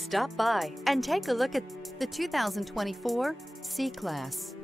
Stop by and take a look at the 2024 C-Class.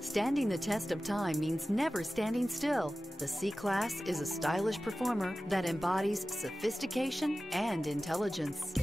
Standing the test of time means never standing still. The C-Class is a stylish performer that embodies sophistication and intelligence.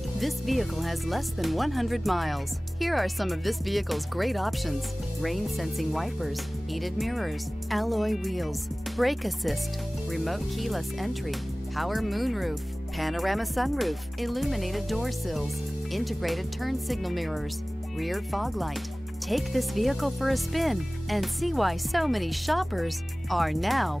This vehicle has less than 100 miles. Here are some of this vehicle's great options. Rain sensing wipers, heated mirrors, alloy wheels, brake assist, remote keyless entry, power moonroof, panorama sunroof, illuminated door sills, integrated turn signal mirrors, rear fog light. Take this vehicle for a spin and see why so many shoppers are now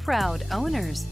proud owners.